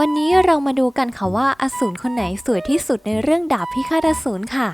วันนี้เรามาดูกันค่ะว่าอสูรคนไหนสวยที่สุดในเรื่องดาบพิฆาตอสูรค่ะ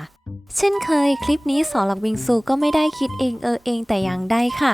เช่นเคยคลิปนี้สอหลักวิงซูก็ไม่ได้คิดเองเออเองแต่อย่างใดค่ะ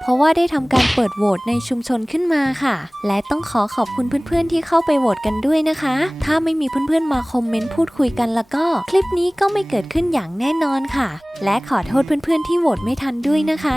เพราะว่าได้ทำการเปิดโหวตในชุมชนขึ้นมาค่ะ และต้องขอขอบคุณเพื่อนๆที่เข้าไปโหวตกันด้วยนะคะ ถ้าไม่มีเพื่อนๆมาคอมเมนต์พูดคุยกันแล้วก็ คลิปนี้ก็ไม่เกิดขึ้นอย่างแน่นอนค่ะ และขอโทษเพื่อนๆที่โหวตไม่ทันด้วยนะคะ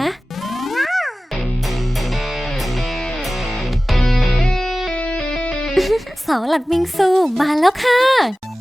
าหลักบิงซูมาแล้วค่ะ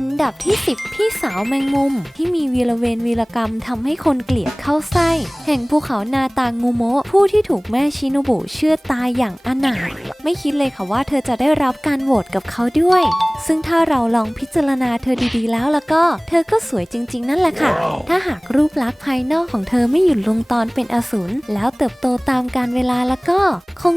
อันดับที่ 10 พี่สาวแมงมุม ที่มีวีรเวรวีรกรรมทำให้คนเกลียดเข้าไส้ แห่งภูเขานาตางูโมะผู้ที่ถูกแม่ชิโนบุเชื่อดตายอย่างอนาถไม่คิดเลยค่ะว่าเธอจะได้รับการโหวตกับเขาด้วย ซึ่งถ้าเราลองพิจารณาเธอดีๆแล้วแล้วก็ เธอก็สวยจริง ๆ นั่นแหละค่ะ ถ้าหากรูปลักษณ์ภายนอกของเธอไม่หยุดลงตอนเป็นอสูรแล้วเติบโตตามการเวลาแล้วก็ คง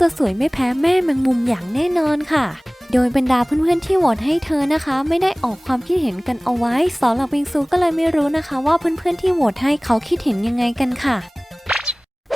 จะสวยไม่แพ้แม่แมงมุมอย่างแน่นอนค่ะ โดยบรรดาเพื่อนๆที่โหวตให้เธอนะคะ ไม่ได้ออกความคิดเห็นกันเอาไว้สอหลับวิงซูก็เลยไม่รู้นะคะ ว่าเพื่อนๆที่โหวตให้เขาคิดเห็นยังไงกันค่ะ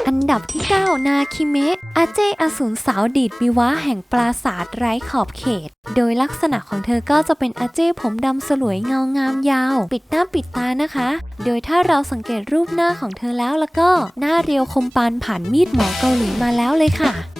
อันดับที่ 9 นาคิเมะ อาเจอสูรสาวดีดวิวะแห่งปราสาทไร้ขอบเขต โดยลักษณะของเธอก็จะเป็นอาเจผมดำสลวยเงางามยาว ปิดหน้าปิดตานะคะ โดยถ้าเราสังเกตรูปหน้าของเธอแล้วแล้วก็ หน้าเรียวคมปานผ่านมีดหมอเกาหลีมาแล้วเลยค่ะ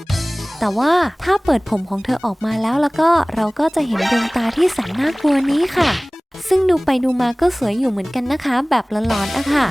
แต่ว่าถ้าเปิดผมของเธอออกมาแล้วแล้วก็เราก็จะเห็นดวงตาที่แสนน่ากลัวนี้ค่ะ ซึ่งดูไปดูมาก็สวยอยู่เหมือนกันนะคะ แบบละลอนๆอะค่ะ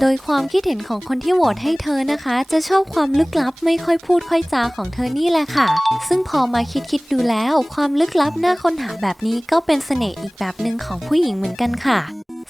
โดยความคิดเห็นของคนที่โหวตให้เธอนะคะ จะชอบความลึกลับไม่ค่อยพูดค่อยจาของเธอนี่แหละค่ะ ซึ่งพอมาคิดคิดดูแล้ว ความลึกลับน่าค้นหาแบบนี้ก็เป็นเสน่ห์อีกแบบหนึ่งของผู้หญิงเหมือนกันค่ะ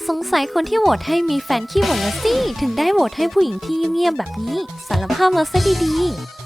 สงสัยคนที่โหวตให้มีแฟนขี้หวละสิถึงได้โหวตให้ผู้หญิงที่เงียบๆแบบนี้สารภาพมาซะดีๆ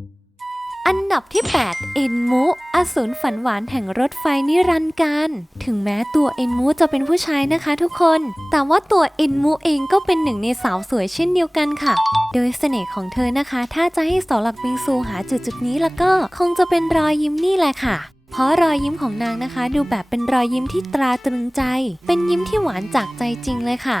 อันดับที่ 8 เอ็นมุอสูรฝันหวานแห่งรถไฟนิรันดร์การ ถึงแม้ตัวเอ็นมุจะเป็นผู้ชายนะคะทุกคน แต่ว่าตัวเอ็นมุเองก็เป็นหนึ่งในสาวสวยเช่นเดียวกันค่ะ โดยเสน่ห์ของเธอนะคะ ถ้าจะให้สาหลักบิงซูหาจุดจุดนี้แล้วก็คงจะเป็นรอยยิ้มนี่แหละค่ะ เพราะรอยยิ้มของนางนะคะ ดูแบบเป็นรอยยิ้มที่ตราตรึงใจ เป็นยิ้มที่หวานจากใจจริงเลยค่ะ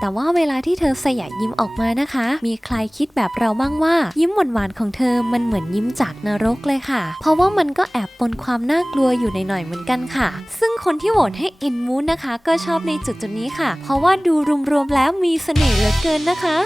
แต่ว่าเวลาที่เธอสยะยิ้มออกมานะคะ มีใครคิดแบบเราบ้างว่า ยิ้มหวานๆของเธอมันเหมือนยิ้มจากนรกเลยค่ะ เพราะว่ามันก็แอบปนความน่ากลัวอยู่ในหน่อยเหมือนกันค่ะ ซึ่งคนที่โหวตให้เอ็นมูนนะคะ ก็ชอบในจุดจุดนี้ค่ะ เพราะว่าดูรวมๆแล้วมีเสน่ห์เหลือเกินนะคะ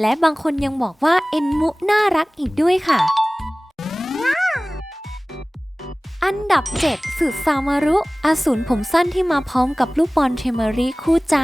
และบางคนยังบอกว่าเอ็นมุน่ารักอีกด้วยค่ะ อันดับ 7สุดซามารุ อสูรผมสั้นที่มาพร้อมกับลูกบอลเทมาริคู่ใจ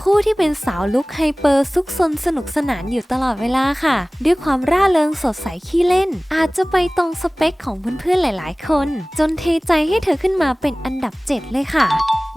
ผู้ที่เป็นสาวลุกไฮเปอร์ซุกซนสนุกสนานอยู่ตลอดเวลาค่ะ ด้วยความร่าเริงสดใสขี้เล่น อาจจะไปตรงสเปคของเพื่อนๆหลายๆ คน จนเทใจให้เธอขึ้นมาเป็นอันดับ 7 เลยค่ะ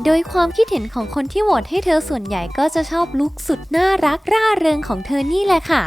โดยความคิดเห็นของคนที่โหวตให้เธอส่วนใหญ่ก็จะชอบลุคสุดน่ารักร่าเริงของเธอนี่แหละค่ะ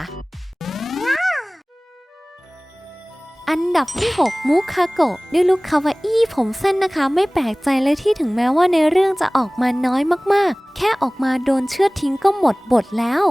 อันดับที่ 6 มุคาโกะด้วยลุคคาวาอี้ผมสั้นนะคะ ไม่แปลกใจเลยที่ถึงแม้ว่าในเรื่องจะออกมาน้อยมากๆ แค่ออกมาโดนเชือดทิ้งก็หมดบทแล้ว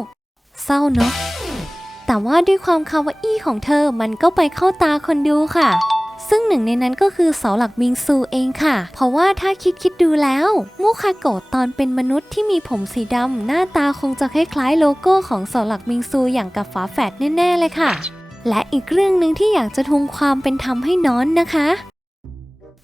เศร้าเนาะแต่ว่าด้วยความคาวาอี้ของเธอมันก็ไปเข้าตาคนดูค่ะ ซึ่งหนึ่งในนั้นก็คือเสาหลักบิงซูเองค่ะ เพราะว่าถ้าคิดคิดดูแล้ว มุคาโกะตอนเป็นมนุษย์ที่มีผมสีดำหน้าตาคงจะคล้ายๆโลโก้ของเสาหลักบิงซูอย่างกับฝาแฝดแน่ๆเลยค่ะ และอีกเรื่องหนึ่งที่อยากจะทวงความเป็นธรรมให้น้อนนะคะ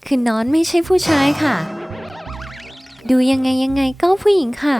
คือน้อนไม่ใช่ผู้ชายค่ะ ดูยังไงยังไงก็ผู้หญิงค่ะ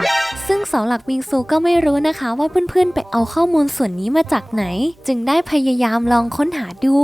ซึ่งเสาหลักวิงซูก็ไม่รู้นะคะ ว่าเพื่อนๆไปเอาข้อมูลส่วนนี้มาจากไหน จึงได้พยายามลองค้นหาดู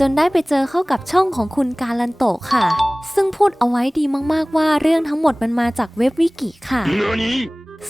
จนได้ไปเจอเข้ากับช่องของคุณการันโตค่ะ ซึ่งพูดเอาไว้ดีมากๆว่าเรื่องทั้งหมดมันมาจากเว็บวิกิค่ะ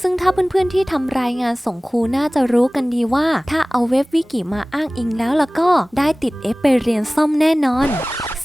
ซึ่งถ้าเพื่อนๆที่ทำรายงานส่งครูน่าจะรู้กันดีว่า ถ้าเอาเว็บวิกิมาอ้างอิงแล้วแล้วก็ได้ติด F ไปเรียนซ่อมแน่นอน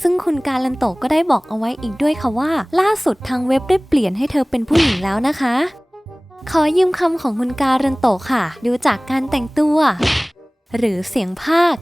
ซึ่งคุณการันโตก็ได้บอกเอาไว้อีกด้วยค่ะว่า ล่าสุดทางเว็บได้เปลี่ยนให้เธอเป็นผู้หญิงแล้วนะคะ ขอยืมคำของคุณการันโตค่ะ ดูจากการแต่งตัว หรือเสียงภาค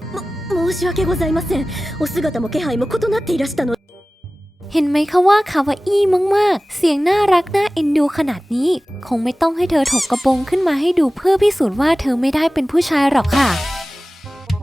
เห็นไหมคะว่าคาวาอี้มากๆ เสียงน่ารักน่าเอ็นดูขนาดนี้ คงไม่ต้องให้เธอถกกระโปรงขึ้นมาให้ดูเพื่อพิสูจน์ว่าเธอไม่ได้เป็นผู้ชายหรอกค่ะ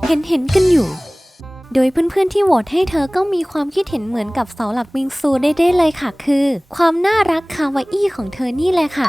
เห็นเห็นกันอยู่ โดยเพื่อนๆที่โหวตให้เธอก็มีความคิดเห็นเหมือนกับเสาหลักบิงซูได้ได้เลยค่ะ คือ ความน่ารักคาวาอี้ของเธอนี่แหละค่ะ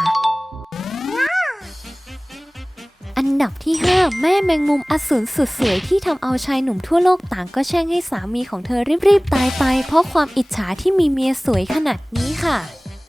ดับดับที่ 5 แม่แมงมุมอสูรสุดสวยที่ทำเอาชายหนุ่มทั่วโลกต่างก็แช่งให้สามีของเธอรีบๆตายไป เพราะความอิจฉาที่มีเมียสวยขนาดนี้ค่ะ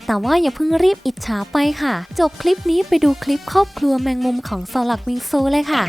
แต่ว่าอย่าเพิ่งรีบอิจฉาไปค่ะ จบคลิปนี้ไปดูคลิปครอบครัวแมงมุมของซอลักวิงซูเลยค่ะ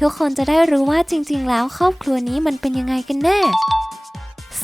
ทุกคนจะได้รู้ว่าจริง ๆ แล้วครอบครัวนี้มันเป็นยังไงกันแน่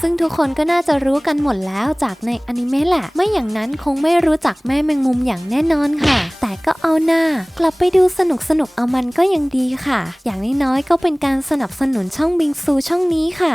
ซึ่งทุกคนก็น่าจะรู้กันหมดแล้วจากในอนิเมะแหละ ไม่อย่างนั้นคงไม่รู้จักแม่แมงมุมอย่างแน่นอนค่ะ แต่ก็เอาหน้ากลับไปดูสนุกสนุกเอามันก็ยังดีค่ะ อย่างน้อยๆก็เป็นการสนับสนุนช่องบิงซูช่องนี้ค่ะ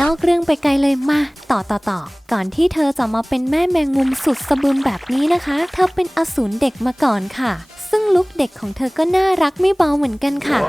นอกเรื่องไปไกลเลยมา ต่อต่อต่อก่อนที่เธอจะมาเป็นแม่แมงมุมสุดสะบึมแบบนี้นะคะ เธอเป็นอสูรเด็กมาก่อนค่ะ ซึ่งลุคเด็กของเธอก็น่ารักไม่เบาเหมือนกันค่ะ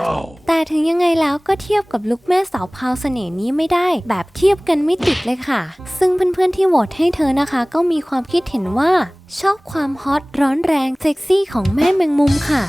แต่ถึงยังไงแล้วก็เทียบกับลุคแม่สาวพราวเสน่ห์นี้ไม่ได้ แบบเทียบกันไม่ติดเลยค่ะ ซึ่งเพื่อนๆที่โหวตให้เธอนะคะ ก็มีความคิดเห็นว่า ชอบความฮอตร้อนแรงเซ็กซี่ของแม่แมงมุมค่ะ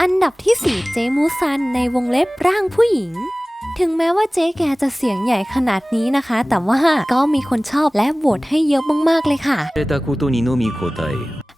อันดับที่ 4 เจมูซันในวงเล็บร่างผู้หญิง ถึงแม้ว่าเจ๊แกจะเสียงใหญ่ขนาดนี้นะคะ แต่ว่าก็มีคนชอบและโหวตให้เยอะมากๆเลยค่ะเตาคูตนิโนมีโคไต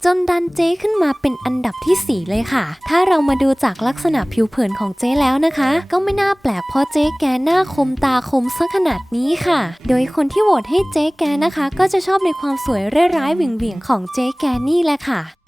จนดันเจ๊ขึ้นมาเป็นอันดับที่ 4 เลยค่ะ ถ้าเรามาดูจากลักษณะผิวเผินของเจ๊แล้วนะคะ ก็ไม่น่าแปลกเพราะเจ๊แกหน้าคมตาคมซะขนาดนี้ค่ะ โดยคนที่โหวตให้เจ๊แกนะคะ ก็จะชอบในความสวยเร่ร้ายหวิ่เหวี่ยงของเจ๊แกนี่แหละค่ะ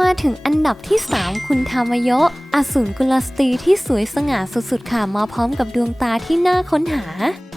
มาถึงอันดับที่ 3 คุณทามายะอสูรกุลสตรีที่สวยสง่าสุดๆค่ะมาพร้อมกับดวงตาที่น่าค้นหา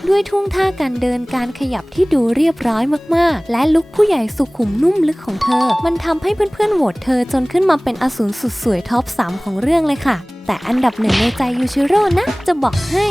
ด้วยท่วงท่าการเดินการขยับที่ดูเรียบร้อยมากๆ และลุคผู้ใหญ่สุขุมนุ่มลึกของเธอ มันทำให้เพื่อนๆโหวตเธอจนขึ้นมาเป็นอสูรสุดสวยท็อป 3 ของเรื่องเลยค่ะ แต่อันดับหนึ่งในใจยูชิโร่นะจะบอกให้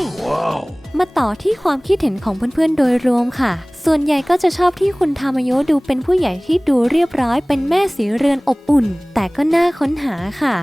มาต่อที่ความคิดเห็นของเพื่อนๆ โดยรวมค่ะ ส่วนใหญ่ก็จะชอบที่คุณทามายะดูเป็นผู้ใหญ่ที่ดูเรียบร้อยเป็นแม่สีเรือนอบอุ่น แต่ก็น่าค้นหาค่ะ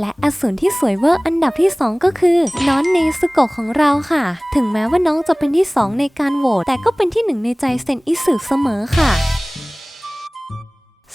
และอสูรที่สวยเวอร์อันดับที่ 2 ก็คือ น้องเนซุโกะของเราค่ะ ถึงแม้ว่าน้องจะเป็นที่ 2 ในการโหวตแต่ก็เป็นที่หนึ่งในใจเซนอิสึเสมอค่ะ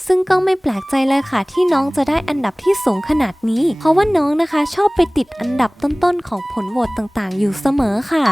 ซึ่งก็ไม่แปลกใจเลยค่ะที่น้องจะได้อันดับที่สูงขนาดนี้ เพราะว่าน้องนะคะชอบไปติดอันดับต้นๆ ของผลโหวตต่างๆ อยู่เสมอค่ะ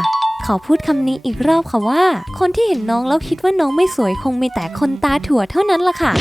ขอพูดคำนี้อีกรอบค่ะว่า คนที่เห็นน้องแล้วคิดว่าน้องไม่สวยคงมีแต่คนตาถั่วเท่านั้นล่ะค่ะ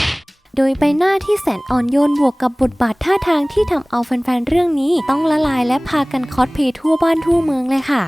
โดยใบหน้าที่แสนอ่อนโยนบวกกับบทบาทท่าทางที่ทำเอาแฟนๆเรื่องนี้ ต้องละลายและพากันคอสเพลย์ทั่วบ้านทั่วเมืองเลยค่ะ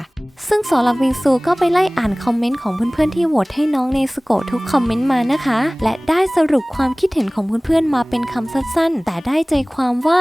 ซึ่งสอลักวิงซูก็ไปไล่อ่านคอมเมนต์ของเพื่อนๆที่โหวตให้น้องเนสโกทุกคอมเมนต์มานะคะ และได้สรุปความคิดเห็นของเพื่อนๆมาเป็นคำสั้นๆ แต่ได้ใจความว่า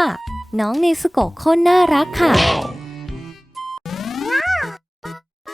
น้องเนสโกโคตรน่ารักค่ะ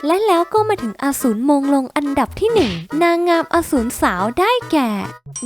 และแล้วก็มาถึงอสูรมงลงอันดับที่หนึ่งนางงามอสูรสาวได้แก่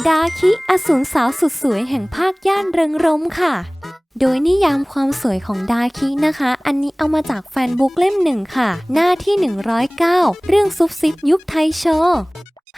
ดาคิอสูรสาวสุดสวยแห่งภาคย่านเริงรมค่ะ โดยนิยามความสวยของดาคินะคะ อันนี้เอามาจากแฟนบุ๊กเล่มหนึ่งค่ะ หน้าที่ 109 เรื่องซุปซิปยุคไทยโชว์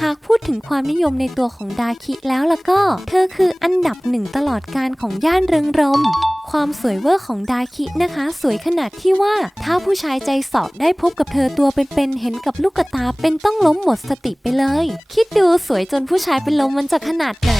หากพูดถึงความนิยมในตัวของดาคิแล้วล่ะก็ เธอคืออันดับหนึ่งตลอดการของย่านเริงรม ความสวยเวอร์ของดาคินะคะ สวยขนาดที่ว่า ถ้าผู้ชายใจสอบได้พบกับเธอตัวเป็นๆเห็นกับลูกตาเป็นต้องล้มหมดสติไปเลย คิดดูสวยจนผู้ชายเป็นลมมันจะขนาดไหน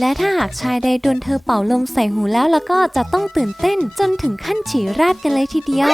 และถ้าหากชายใดโดนเธอเป่าลมใส่หูแล้วแล้วก็จะต้องตื่นเต้นจนถึงขั้นฉี่ราดกันเลยทีเดียว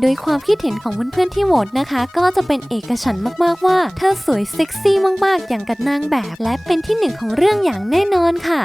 โดยความคิดเห็นของเพื่อนๆที่โหวตนะคะ ก็จะเป็นเอกฉันท์มากๆว่า เธอสวยเซ็กซี่มากๆ อย่างกับนางแบบ และเป็นที่หนึ่งของเรื่องอย่างแน่นอนค่ะ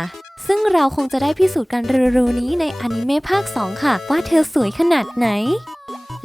ซึ่งเราคงจะได้พิสูจน์กันเร็วๆนี้ในอนิเมะภาค 2 ค่ะ ว่าเธอสวยขนาดไหน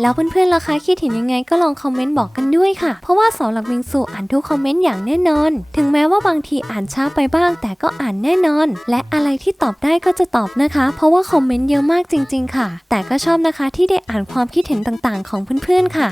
แล้วเพื่อนๆล่ะคะคิดเห็นยังไงก็ลองคอมเมนต์บอกกันด้วยค่ะ เพราะว่าเสาหลักวิงซูอ่านทุกคอมเมนต์อย่างแน่นอน ถึงแม้ว่าบางทีอ่านช้าไปบ้าง แต่ก็อ่านแน่นอน และอะไรที่ตอบได้ก็จะตอบนะคะ เพราะว่าคอมเมนต์เยอะมากจริง ๆ ค่ะ แต่ก็ชอบนะคะที่ได้อ่านความคิดเห็นต่างๆ ของเพื่อนๆค่ะ